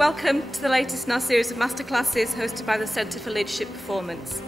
Welcome to the latest in our series of masterclasses hosted by the Centre for Leadership Performance.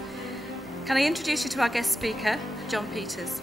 Can I introduce you to our guest speaker, John Peters?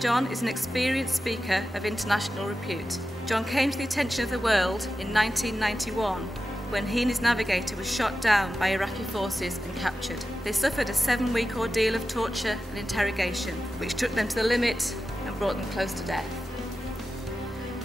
John is an experienced speaker of international repute. John came to the attention of the world in 1991 when he and his navigator were shot down by Iraqi forces and captured. They suffered a seven week ordeal of torture and interrogation, which took them to the limit and brought them close to death.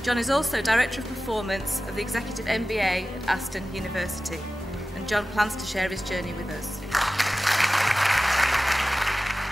John is also Director of Performance of the Executive MBA at Aston University, and John plans to share his journey with us.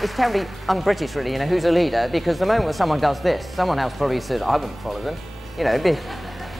It's terribly un-British, really, you know, who's a leader, because the moment someone does this, someone else probably says, I wouldn't follow them, you know. Be...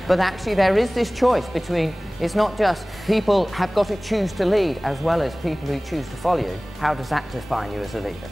But actually, there is this choice between, it's not just people have got to choose to lead as well as people who choose to follow you. How does that define you as a leader?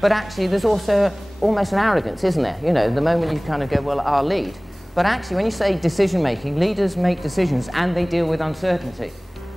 But actually, there's also almost an arrogance, isn't there? You know, the moment you kind of go, well, I'll lead. But actually, when you say decision making, leaders make decisions and they deal with uncertainty.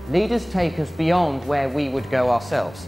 Leaders take us beyond where we would go ourselves.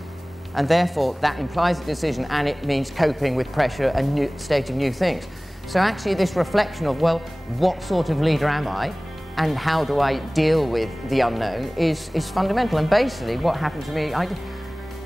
And therefore, that implies a decision and it means coping with pressure and new, stating new things. So actually, this reflection of, well, what sort of leader am I? And how do I deal with the unknown is, is fundamental. And basically, what happened to me, I,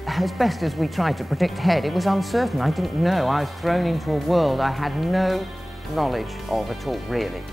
as best as we tried to predict ahead, it was uncertain. I didn't know. I was thrown into a world I had no knowledge of at all, really.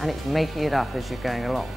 And it's making it up as you're going along.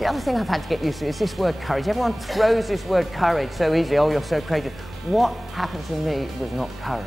The other thing I've had to get used to is this word courage. Everyone throws this word courage so easily. Oh, you're so courageous. What happened to me was not courage.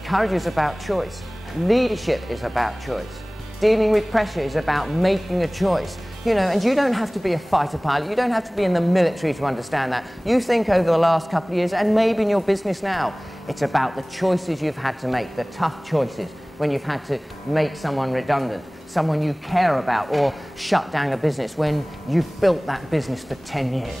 Courage is about choice. Leadership is about choice. Dealing with pressure is about making a choice. You know, and you don't have to be a fighter pilot. You don't have to be in the military to understand that. You think over the last couple of years, and maybe in your business now, it's about the choices you've had to make, the tough choices when you've had to make someone redundant, someone you care about, or shut down a business when you've built that business for 10 years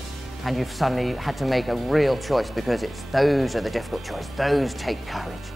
and you've suddenly had to make a real choice because it's those are the difficult choices, those take courage.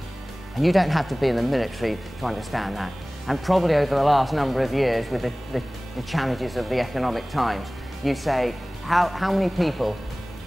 And you don't have to be in the military to understand that. And probably over the last number of years with the, the, the challenges of the economic times, you say, how, how many people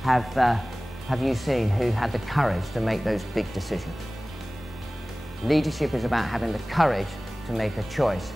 have, uh, have you seen who had the courage to make those big decisions? Leadership is about having the courage to make a choice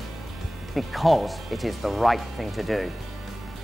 because it is the right thing to do,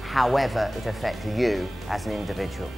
however it affects you as an individual.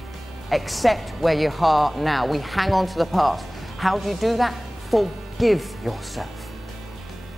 Accept where you are now. We hang on to the past. How do you do that? Forgive yourself.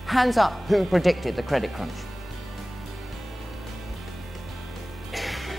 Hands up who predicted the credit crunch.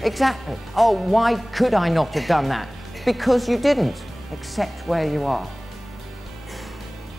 Exactly. Oh, why could I not have done that? Because you didn't. Accept where you are.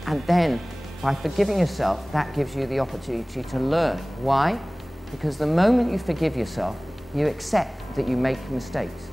And then, by forgiving yourself, that gives you the opportunity to learn. Why? Because the moment you forgive yourself, you accept that you make mistakes.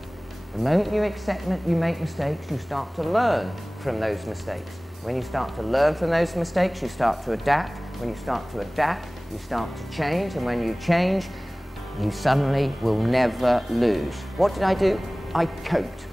The moment you accept that you make mistakes, you start to learn from those mistakes. When you start to learn from those mistakes, you start to adapt. When you start to adapt, you start to change. And when you change, you suddenly will never lose. What did I do? I coped.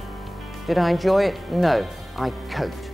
Did I enjoy it? No, I coped.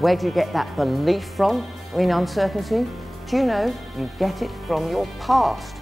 Where do you get that belief from in uncertainty? Do you know you get it from your past?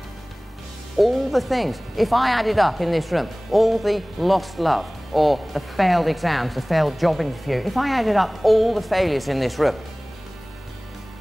All the things, if I added up in this room, all the lost love, or the failed exams, the failed job interview, if I added up all the failures in this room,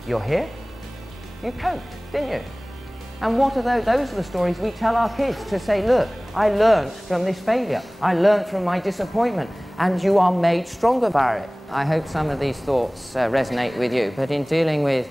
you're here? You coped, didn't you? And what are those? Those are the stories we tell our kids to say, look, I learned from this failure. I learned from my disappointment. And you are made stronger by it. I hope some of these thoughts uh, resonate with you. But in dealing with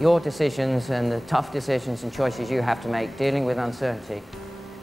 your decisions and the tough decisions and choices you have to make, dealing with uncertainty,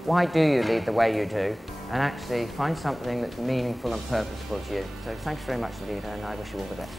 why do you lead the way you do? And actually find something that's meaningful and purposeful to you. So thanks very much, leader, and I wish you all the best.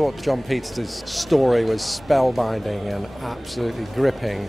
Thought John Peters' story was spellbinding and absolutely gripping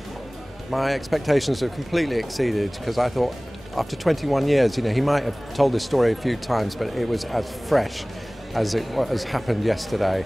my expectations were completely exceeded because I thought after 21 years, you know, he might have told this story a few times, but it was as fresh as it has happened yesterday.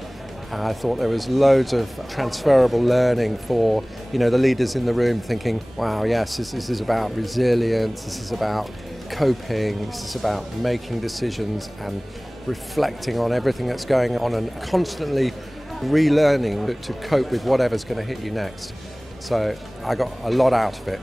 I thought there was loads of transferable learning for you know the leaders in the room thinking, wow, yes, this, this is about resilience, this is about coping, this is about making decisions and reflecting on everything that's going on and constantly relearning to cope with whatever's going to hit you next. So I got a lot out of it.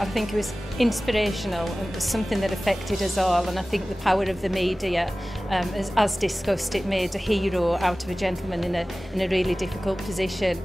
I think it was inspirational and it was something that affected us all and I think the power of the media, um, as, as discussed, it made a hero out of a gentleman in a, in a really difficult position.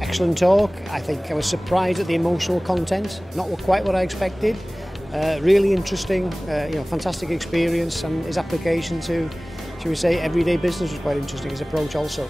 Excellent talk. I think I was surprised at the emotional content, not quite what I expected. Uh, really interesting, uh, you know, fantastic experience and his application to, shall we say, everyday business was quite interesting, his approach also.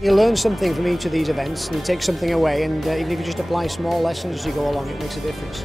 You learn something from each of these events and you take something away and uh, even if you just apply small lessons as you go along, it makes a difference.